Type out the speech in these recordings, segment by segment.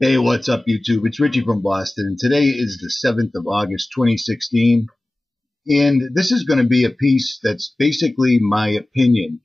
Hey, what's up, YouTube? It's Richie from Boston, and today is the 7th of August, 2016. And this is going to be a piece that's basically my opinion,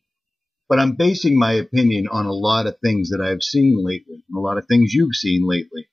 but I'm basing my opinion on a lot of things that I've seen lately, and a lot of things you've seen lately.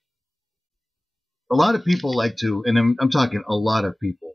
A lot of people like to, and I'm, I'm talking a lot of people,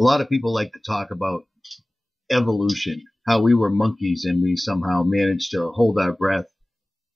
a lot of people like to talk about evolution, how we were monkeys and we somehow managed to hold our breath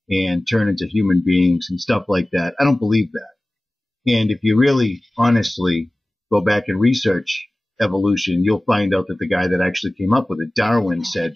and turn into human beings and stuff like that. I don't believe that. And if you really honestly go back and research evolution, you'll find out that the guy that actually came up with it, Darwin, said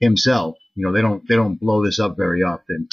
himself, you know, they don't they don't blow this up very often,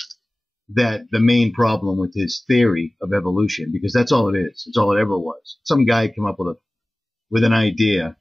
that the main problem with his theory of evolution, because that's all it is, it's all it ever was. Some guy came up with a with an idea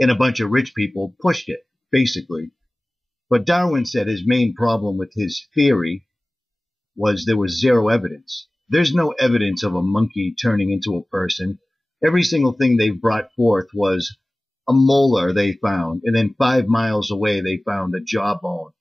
and a bunch of rich people pushed it, basically. But Darwin said his main problem with his theory was there was zero evidence. There's no evidence of a monkey turning into a person. Every single thing they brought forth was a molar they found, and then five miles away they found a jawbone,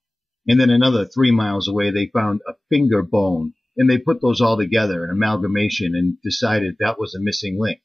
and then another three miles away they found a finger bone, and they put those all together, an amalgamation, and decided that was a missing link.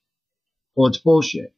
Well, it's bullshit.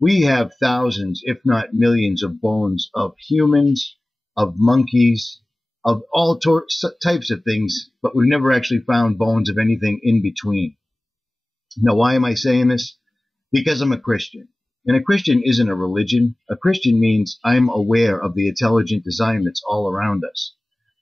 We have thousands, if not millions, of bones of humans, of monkeys, of all tor- types of things, but we've never actually found bones of anything in between. Now, why am I saying this? Because I'm a Christian. And a Christian isn't a religion. A Christian means I'm aware of the intelligent design that's all around us.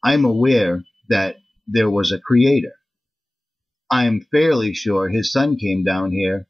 I'm aware that there was a creator. I'm fairly sure his son came down here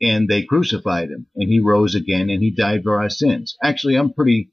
and they crucified him and he rose again and he died for our sins. Actually, I'm pretty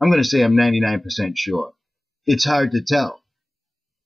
I'm going to say I'm 99% sure. It's hard to tell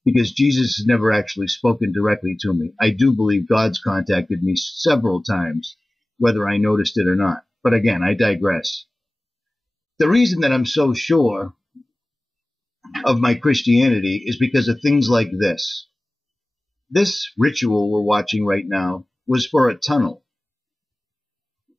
because Jesus has never actually spoken directly to me. I do believe God's contacted me several times, whether I noticed it or not. But again, I digress. The reason that I'm so sure of my Christianity is because of things like this. This ritual we're watching right now was for a tunnel.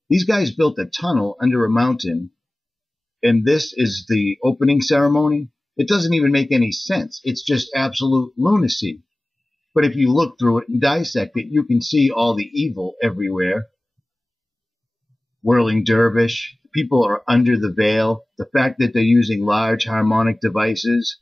These guys built a tunnel under a mountain and this is the opening ceremony, it doesn't even make any sense. It's just absolute lunacy. But if you look through it and dissect it, you can see all the evil everywhere. Whirling dervish, people are under the veil, the fact that they're using large harmonic devices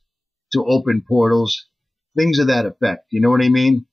to open portals, things of that effect. You know what I mean?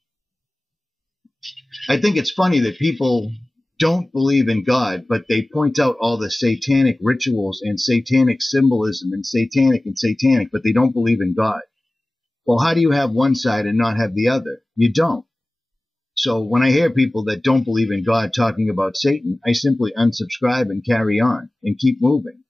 I think it's funny that people don't believe in God, but they point out all the satanic rituals and satanic symbolism and satanic and satanic, but they don't believe in God. Well, how do you have one side and not have the other? You don't. So when I hear people that don't believe in God talking about Satan, I simply unsubscribe and carry on and keep moving.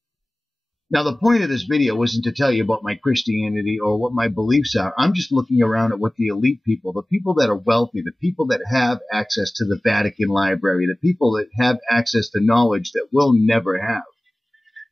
Now, the point of this video wasn't to tell you about my Christianity or what my beliefs are. I'm just looking around at what the elite people, the people that are wealthy, the people that have access to the Vatican Library, the people that have access to knowledge that we'll never have,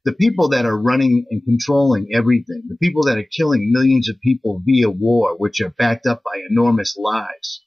the people that are running and controlling everything, the people that are killing millions of people via war, which are backed up by enormous lies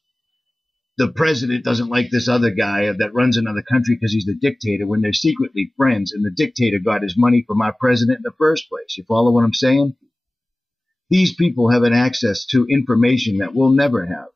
the president doesn't like this other guy that runs another country because he's the dictator when they're secretly friends and the dictator got his money from our president in the first place. You follow what I'm saying? These people have an access to information that we'll never have.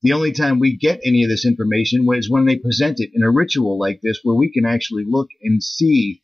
The only time we get any of this information is when they present it in a ritual like this where we can actually look and see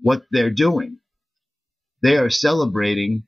what they're doing. They are celebrating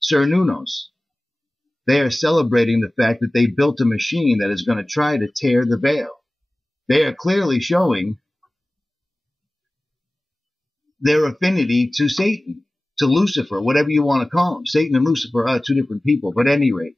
Cernunnos. They are celebrating the fact that they built a machine that is going to try to tear the veil. They are clearly showing their affinity to Satan, to Lucifer, whatever you want to call him. Satan and Lucifer are two different people, but at any rate,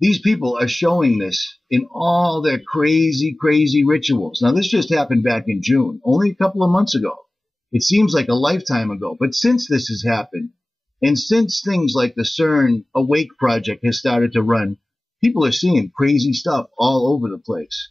these people are showing this in all their crazy, crazy rituals. Now, this just happened back in June, only a couple of months ago. It seems like a lifetime ago, but since this has happened, and since things like the CERN Awake project has started to run, people are seeing crazy stuff all over the place.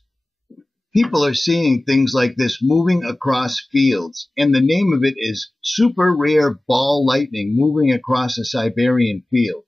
People are seeing things like this moving across fields, and the name of it is super rare ball lightning moving across a Siberian field.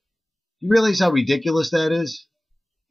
You realize how ridiculous that is?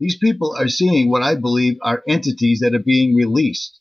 These people are seeing what I believe are entities that are being released.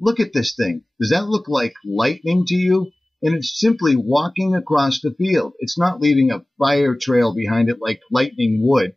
Look at this thing. Does that look like lightning to you? And it's simply walking across the field. It's not leaving a fire trail behind it like lightning would.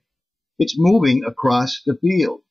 It's moving across the field.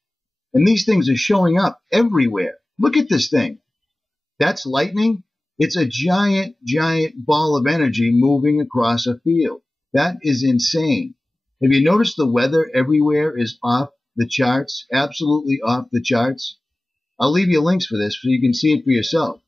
And these things are showing up everywhere. Look at this thing. That's lightning. It's a giant, giant ball of energy moving across a field. That is insane. Have you noticed the weather everywhere is off the charts? Absolutely off the charts. I'll leave you links for this so you can see it for yourself.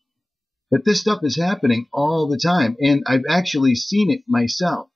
But this stuff is happening all the time, and I've actually seen it myself.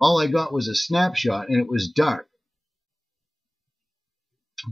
All I got was a snapshot, and it was dark.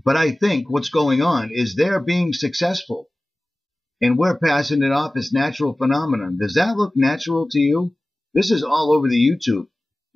But I think what's going on is they're being successful, and we're passing it off as natural phenomenon. Does that look natural to you? This is all over the YouTube.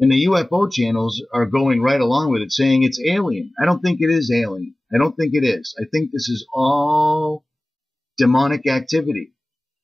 And the UFO channels are going right along with it, saying it's alien. I don't think it is alien. I don't think it is. I think this is all demonic activity.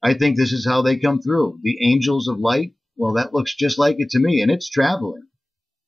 I think this is how they come through. The angels of light, well, that looks just like it to me, and it's traveling.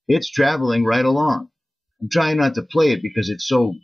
It's traveling right along. I'm trying not to play it because it's so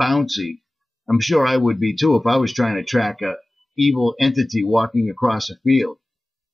bouncy. I'm sure I would be too if I was trying to track a evil entity walking across a field.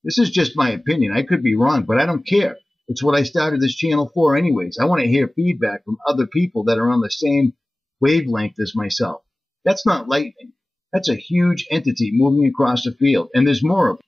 This is just my opinion. I could be wrong, but I don't care. It's what I started this channel for anyways. I want to hear feedback from other people that are on the same wavelength as myself. That's not lightning. That's a huge entity moving across the field. And there's more of them.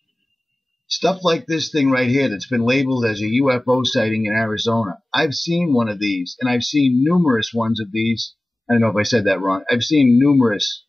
Stuff like this thing right here that's been labeled as a UFO sighting in Arizona. I've seen one of these, and I've seen numerous ones of these. I don't know if I said that wrong. I've seen numerous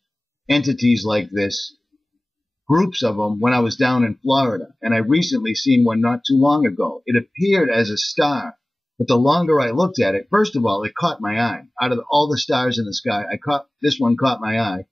entities like this groups of them when I was down in Florida, and I recently seen one not too long ago. It appeared as a star, but the longer I looked at it, first of all, it caught my eye. Out of all the stars in the sky, I caught this one caught my eye,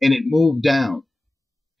and it moved down,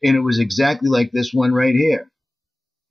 and it was exactly like this one right here.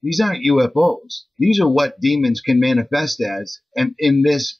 These aren't UFOs. These are what demons can manifest as, and in this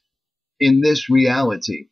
in this reality.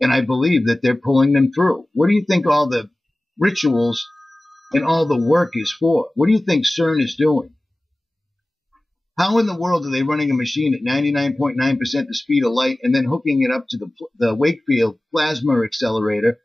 And I believe that they're pulling them through. What do you think all the rituals and all the work is for. What do you think CERN is doing? How in the world are they running a machine at 99.9% the speed of light and then hooking it up to the, the Wakefield plasma accelerator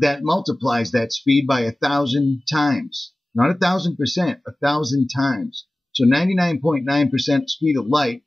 that multiplies that speed by a thousand times? Not a thousand percent, a thousand times. So 99.9% speed of light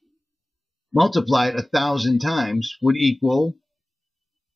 multiplied a thousand times would equal,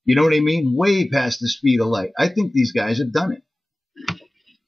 you know what I mean? Way past the speed of light. I think these guys have done it.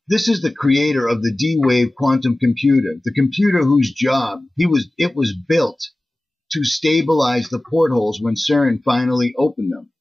This is the creator of the D-Wave quantum computer, the computer whose job he was it was built to stabilize the portholes when CERN finally opened them.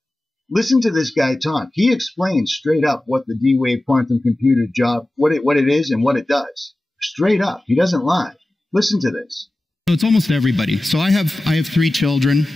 Listen to this guy talk. He explains straight up what the D-Wave quantum computer job, what it what it is and what it does. Straight up. He doesn't lie. Listen to this. So it's almost everybody. So I have I have three children.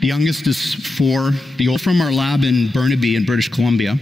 The youngest is four. The old from our lab in Burnaby in British Columbia.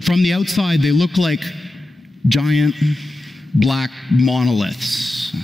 From the outside, they look like giant black monoliths,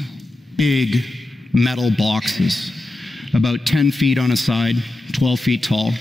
big metal boxes, about 10 feet on a side, 12 feet tall.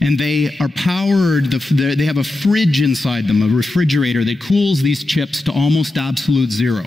And they are powered, they have a fridge inside them, a refrigerator that cools these chips to almost absolute zero.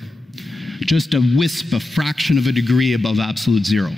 Just a wisp, a fraction of a degree above absolute zero.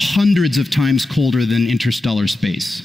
Hundreds of times colder than interstellar space.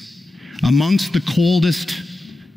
Amongst the coldest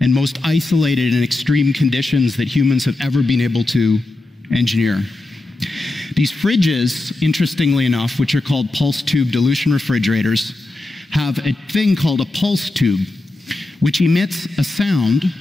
and most isolated and extreme conditions that humans have ever been able to engineer. These fridges, interestingly enough, which are called pulse tube dilution refrigerators, have a thing called a pulse tube, which emits a sound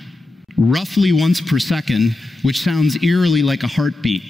roughly once per second, which sounds eerily like a heartbeat.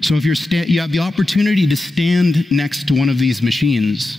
So if you're you have the opportunity to stand next to one of these machines,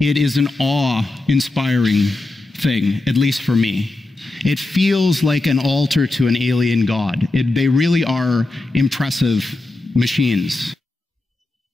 it is an awe-inspiring thing, at least for me. It feels like an altar to an alien god. It, they really are impressive machines.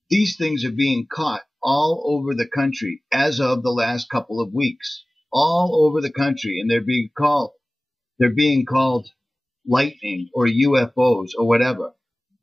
These things are being caught all over the country as of the last couple of weeks. All over the country, and they're being called they're being called lightning or UFOs or whatever.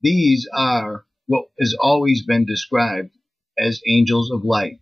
These are what has always been described as angels of light,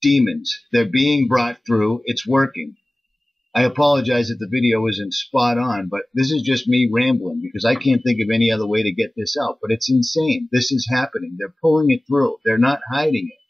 demons. They're being brought through. It's working. I apologize that the video isn't spot on, but this is just me rambling because I can't think of any other way to get this out. But it's insane. This is happening. They're pulling it through. They're not hiding it.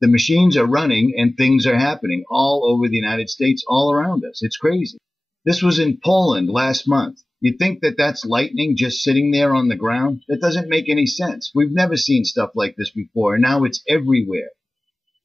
The machines are running and things are happening all over the United States, all around us. It's crazy. This was in Poland last month. You think that that's lightning just sitting there on the ground? That doesn't make any sense. We've never seen stuff like this before, and now it's everywhere.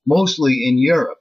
Mostly in Europe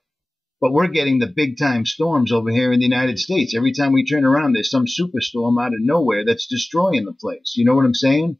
But we're getting the big time storms over here in the United States. Every time we turn around, there's some superstorm out of nowhere that's destroying the place. You know what I'm saying?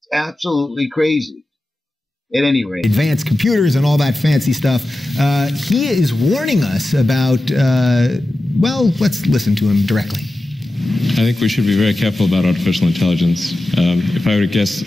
It's absolutely crazy. At any rate, advanced computers and all that fancy stuff. Uh, he is warning us about, uh, well, let's listen to him directly. I think we should be very careful about artificial intelligence. Um, if I were to guess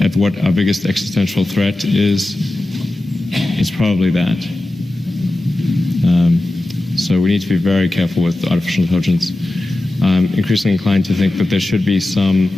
at what our biggest existential threat is, it's probably that. Um, so we need to be very careful with artificial intelligence. I'm increasingly inclined to think that there should be some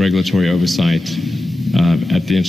regulatory oversight uh, at the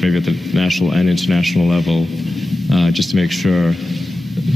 maybe at the national and international level, uh, just to make sure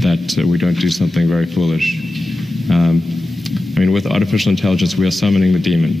that uh, we don't do something very foolish. Um, I mean, with artificial intelligence, we are summoning the demon.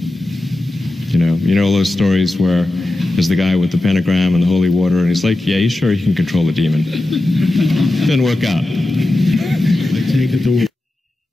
You know, you know all those stories where is the guy with the pentagram and the holy water, and he's like, yeah, he's sure he can control the demon. Didn't work out.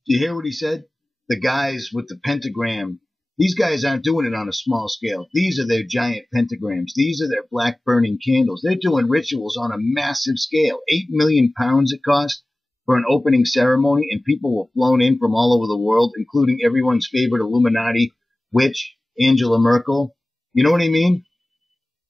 Do you hear what he said? The guys with the pentagram. These guys aren't doing it on a small scale. These are their giant pentagrams. These are their black burning candles. They're doing rituals on a massive scale. Eight million pounds it cost for an opening ceremony, and people were flown in from all over the world, including everyone's favorite Illuminati witch, Angela Merkel. You know what I mean?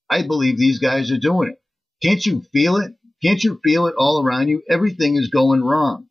I believe these guys are doing it. Can't you feel it? Can't you feel it all around you? Everything is going wrong.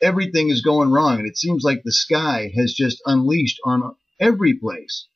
Everything is going wrong. And it seems like the sky has just unleashed on every place.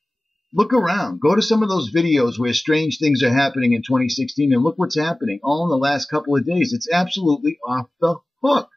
Look around. Go to some of those videos where strange things are happening in 2016 and look what's happening all in the last couple of days. It's absolutely off the hook.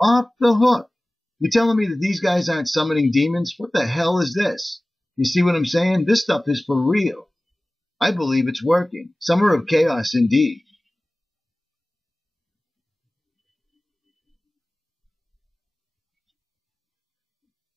Off the hook. You're telling me that these guys aren't summoning demons? What the hell is this? You see what I'm saying? This stuff is for real. I believe it's working. Summer of chaos indeed.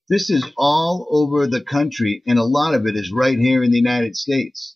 This is all over the country, and a lot of it is right here in the United States.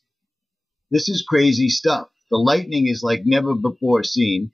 This is crazy stuff. The lightning is like never before seen.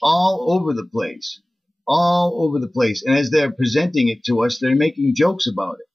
All over the place. All over the place. And as they're presenting it to us, they're making jokes about it.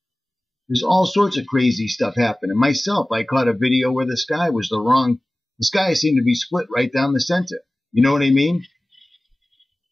There's all sorts of crazy stuff happening. Myself, I caught a video where the sky was the wrong, the sky seemed to be split right down the center. You know what I mean?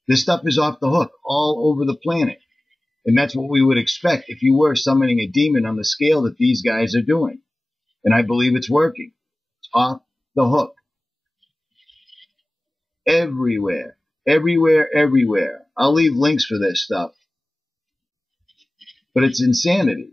This stuff is off the hook all over the planet. And that's what we would expect if you were summoning a demon on the scale that these guys are doing. And I believe it's working. It's off the hook. Everywhere. Everywhere, everywhere. I'll leave links for this stuff. But it's insanity.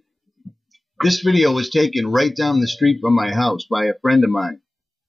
This video was taken right down the street from my house by a friend of mine.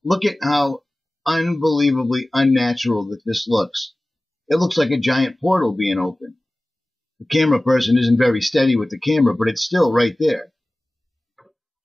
Look at how unbelievably unnatural that this looks. It looks like a giant portal being opened. The camera person isn't very steady with the camera, but it's still right there.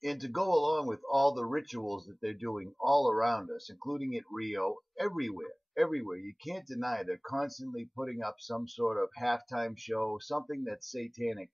And to go along with all the rituals that they're doing all around us, including at Rio, everywhere, everywhere, you can't deny they're constantly putting up some sort of halftime show, something that's satanic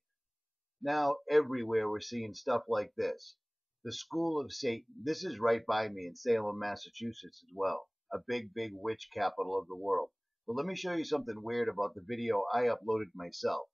now, everywhere we're seeing stuff like this. The School of Satan. This is right by me in Salem, Massachusetts as well. A big, big witch capital of the world. But let me show you something weird about the video I uploaded myself.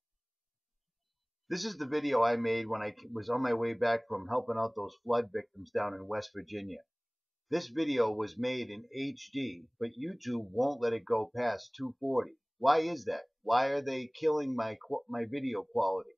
This is the video I made when I was on my way back from helping out those flood victims down in West Virginia. This video was made in HD, but YouTube won't let it go past 240. Why is that? Why are they killing my my video quality?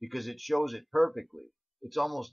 because it shows it perfectly. It's almost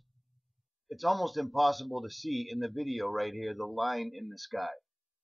it's almost impossible to see in the video right here the line in the sky.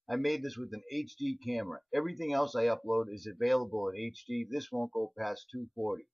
I made this with an HD camera. Everything else I upload is available in HD. This won't go past 240.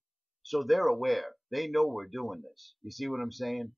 So they're aware. They know we're doing this. You see what I'm saying?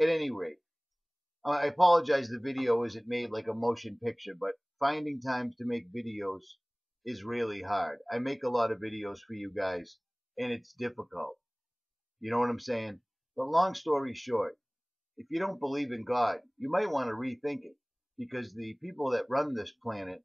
At any rate, I apologize the video isn't made like a motion picture, but finding times to make videos is really hard. I make a lot of videos for you guys, and it's difficult. You know what I'm saying? But long story short, if you don't believe in God, you might want to rethink it because the people that run this planet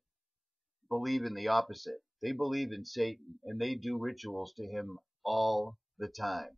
believe in the opposite. They believe in Satan and they do rituals to him all the time,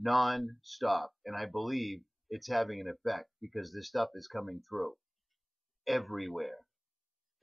non stop. And I believe it's having an effect because this stuff is coming through everywhere.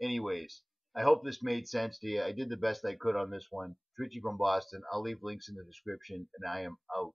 Anyways, I hope this made sense to you. I did the best I could on this one. Richie from Boston. I'll leave links in the description, and I am out.